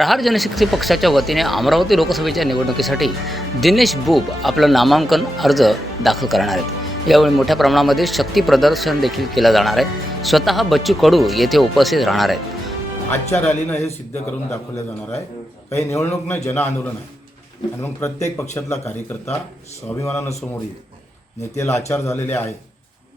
प्रहार जनशक्ती पक्षाच्या वतीने अमरावती लोकसभेच्या निवडणुकीसाठी दिनेश बुब आपलं नामांकन अर्ज दाखल करणार आहेत. यावेळी मोठ्या प्रमाणामध्ये शक्ती प्रदर्शन देखील केलं जाणार आहे. स्वतः बच्चू कडू येथे उपस्थित राहणार आहेत. आजच्या रॅलीनं हे सिद्ध करून दाखवलं जाणार आहे. काही निवडणूक नाही जन आंदोलन आहे. आणि मग प्रत्येक पक्षातला कार्यकर्ता स्वाभिमानानं समोर येईल. नेते आचार झालेले आहेत.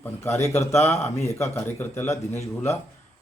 पण कार्यकर्ता आम्ही एका कार्यकर्त्याला दिनेश भाऊला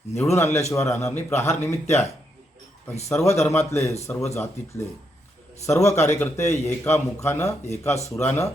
निवडून आणल्याशिवाय राहणार नाही. प्रहार निमित्त आहे. पण सर्व धर्मातले सर्व जातीतले सर्व कार्यकर्ते एका मुखानं एका सुरानं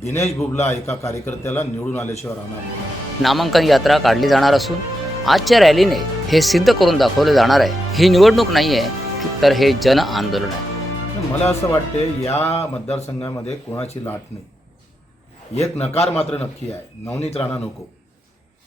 दिनेश बुबला एका कार्यकर्त्याला निवडून आल्याशिवाय राहणार नाही. नामांकन यात्रा काढली जाणार असून आजच्या रॅलीने हे सिद्ध करून दाखवलं जाणार आहे. ही निवडणूक नाही आहे तर हे जन आंदोलन आहे. मला असं वाटते या मतदारसंघामध्ये कोणाची लाट नाही. एक नकार मात्र नक्की आहे. नवनीत राणा नको.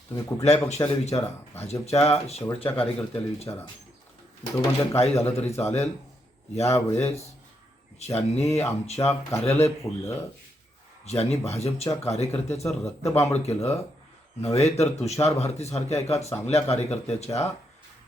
तुम्ही कुठल्याही पक्षाला विचारा. भाजपच्या शेवटच्या कार्यकर्त्याला विचारा. तो काही झालं तरी चालेल. यावेळेस ज्यांनी आमच्या कार्यालय फोडलं ज्यांनी भाजपच्या कार्यकर्त्याचं रक्तबांबळ केलं नव्हे तर तुषार भारतीसारख्या एका चांगल्या कार्यकर्त्याच्या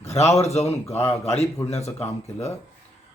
घरावर जाऊन गा गाडी फोडण्याचं काम केलं.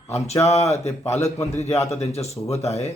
आमच्या ते पालकमंत्री जे आता त्यांच्यासोबत आहे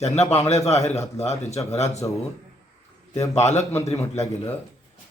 त्यांना बांगड्याचा आहेर घातला त्यांच्या घरात जाऊन. ते पालकमंत्री म्हटलं गेलं.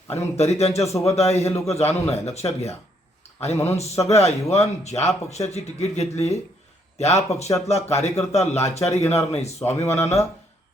आणि मग तरी त्यांच्यासोबत आहे हे लोक जाणून आहे लक्षात घ्या. आणि म्हणून सगळ्या इव्हन ज्या पक्षाची तिकीट घेतली त्या पक्षातला कार्यकर्ता लाचारी घेणार नाही. स्वाभिमानानं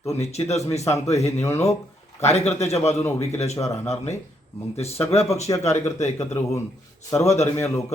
तो निश्चितच मी सांगतो ही निवडणूक कार्यकर्त्याच्या बाजूने उभी केल्याशिवाय राहणार नाही. मग ते सगळ्या पक्षीय कार्यकर्ते एकत्र होऊन सर्व धर्मीय लोक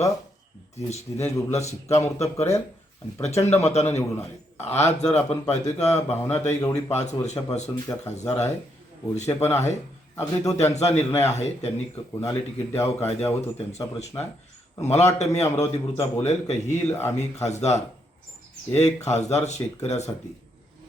दिनेश बुबला शिक्कामोर्तब करेल आणि प्रचंड मतानं निवडून आले. आज जर आपण पाहतोय का भावनाताई गवळी पाच वर्षापासून त्या खासदार आहे ओळशे पण आहे. अगदी तो त्यांचा निर्णय आहे. त्यांनी कोणाला तिकीट द्यावं काय द्यावं तो त्यांचा प्रश्न आहे. मला वाटतं मी अमरावतीपुरता बोलेल की ही आम्ही खासदार एक खासदार शेतकऱ्यासाठी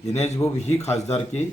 दिनेश भाऊ ही खासदारकी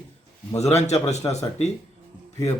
मजुरांच्या प्रश्नासाठी फि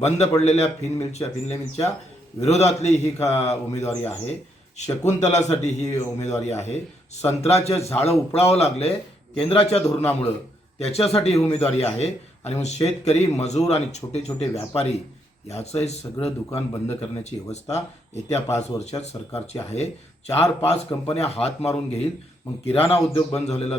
बंद पडलेल्या फिन मिलच्या फिनले मिलच्या विरोधातली ही खा उमेदवारी आहे. शकुंतलासाठी ही उमेदवारी आहे. संत्र्याचे झाडं उपळावं लागले केंद्राच्या धोरणामुळं. त्याच्यासाठी ही उमेदवारी आहे. आणि मग शेतकरी मजूर आणि छोटे छोटे व्यापारी याचंही सगळं दुकान बंद करण्याची व्यवस्था येत्या पाच वर्षात सरकारची आहे. चार पाच कंपन्या हात मारून घेईल. मग किराणा उद्योग बंद झालेला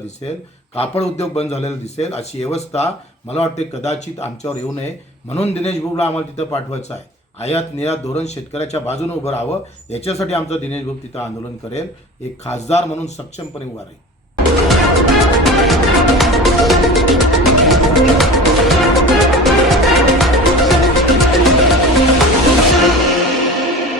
दिसेल कापड उद्योग बंद झालेला दिसेल अशी व्यवस्था मला वाटते कदाचित आमच्यावर येऊ नये. म्हणून दिनेश बुबला आम्हाला तिथं पाठवायचं आहे. आयात निर्यात धोरण शेतकऱ्याच्या बाजूने उभं राहावं. याच्यासाठी आमचं दिनेश बुब तिथं आंदोलन करेल. एक खासदार म्हणून सक्षमपणे उभा राहील.